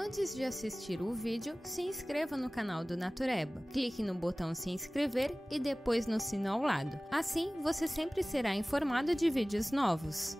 Antes de assistir o vídeo, se inscreva no canal do Natureba. Clique no botão se inscrever e depois no sino ao lado. Assim, você sempre será informado de vídeos novos.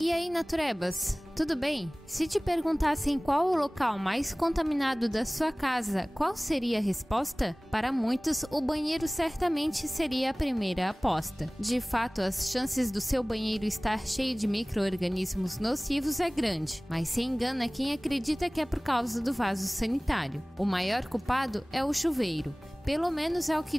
E aí, Naturebas, tudo bem? Se te perguntassem qual o local mais contaminado da sua casa, qual seria a resposta? Para muitos, o banheiro certamente seria a primeira aposta. De fato, as chances do seu banheiro estar cheio de micro-organismos nocivos é grande, mas se engana quem acredita que é por causa do vaso sanitário. O maior culpado é o chuveiro. Pelo menos é o que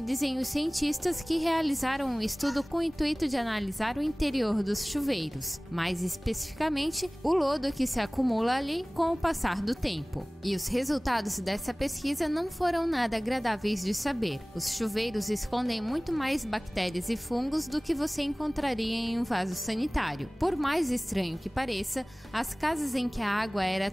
dizem os cientistas que realizaram um estudo com o intuito de analisar o interior dos chuveiros, mais especificamente o lodo que se acumula ali com o passar do tempo. E os resultados dessa pesquisa não foram nada agradáveis de saber. Os chuveiros escondem muito mais bactérias e fungos do que você encontraria em um vaso sanitário. Por mais estranho que pareça, as casas em que a água era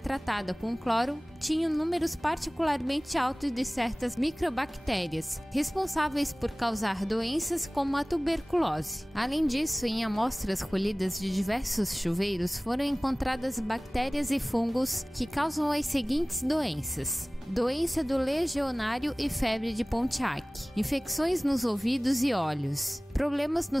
tratada com cloro tinham números particularmente altos de certas microbactérias, responsáveis por causar doenças como a tuberculose. Além disso, em amostras colhidas de diversos chuveiros foram encontradas bactérias e fungos que causam as seguintes doenças: doença do legionário e febre de Pontiac, infecções nos ouvidos e olhos, problemas no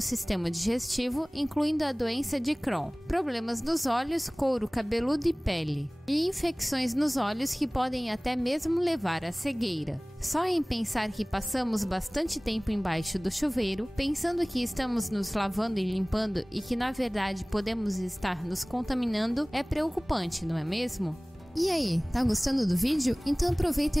sistema digestivo, incluindo a doença de Crohn, problemas nos olhos, couro cabeludo e pele, e infecções nos olhos que podem até mesmo levar à cegueira. Só em pensar que passamos bastante tempo embaixo do chuveiro, pensando que estamos nos lavando e limpando e que na verdade podemos estar nos contaminando, é preocupante, não é mesmo? E aí, tá gostando do vídeo? Então aproveita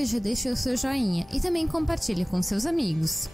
e já deixa o seu joinha e também compartilhe com seus amigos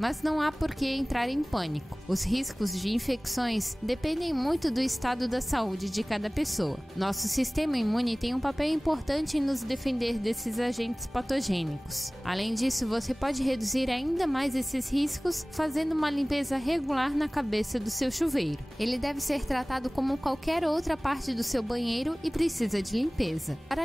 mas não há por que entrar em pânico. Os riscos de infecções dependem muito do estado da saúde de cada pessoa. Nosso sistema imune tem um papel importante em nos defender desses agentes patogênicos. Além disso, você pode reduzir ainda mais esses riscos fazendo uma limpeza regular na cabeça do seu chuveiro. Ele deve ser tratado como qualquer outra parte do seu banheiro e precisa de limpeza. Para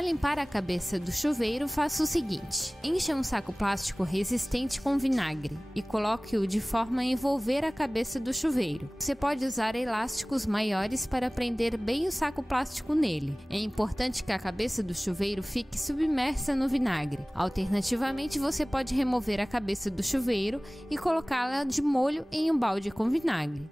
limpar a cabeça do chuveiro, faça o seguinte: encha um saco plástico resistente com vinagre e coloque Coloque-o de forma a envolver a cabeça do chuveiro. Você pode usar elásticos maiores para prender bem o saco plástico nele. É importante que a cabeça do chuveiro fique submersa no vinagre. Alternativamente, você pode remover a cabeça do chuveiro e colocá-la de molho em um balde com vinagre.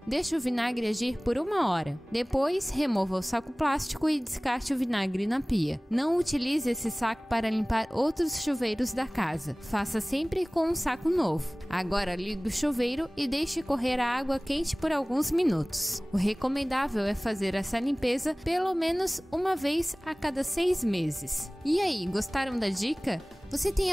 Deixe o vinagre agir por uma hora. Depois, remova o saco plástico e descarte o vinagre na pia. Não utilize esse saco para limpar outros chuveiros da casa. Faça sempre com um saco novo. Agora, ligue o chuveiro e deixe correr a água quente por alguns minutos. O recomendável é fazer essa limpeza pelo menos uma vez a cada seis meses. E aí, gostaram da dica? Você tem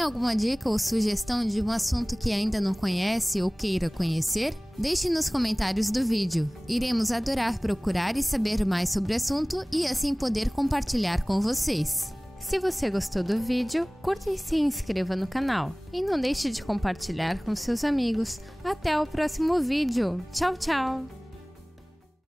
alguma dica ou sugestão de um assunto que ainda não conhece ou queira conhecer? Deixe nos comentários do vídeo. Iremos adorar procurar e saber mais sobre o assunto e assim poder compartilhar com vocês. Se você gostou do vídeo, curta e se inscreva no canal. E não deixe de compartilhar com seus amigos. Até o próximo vídeo. Tchau, tchau!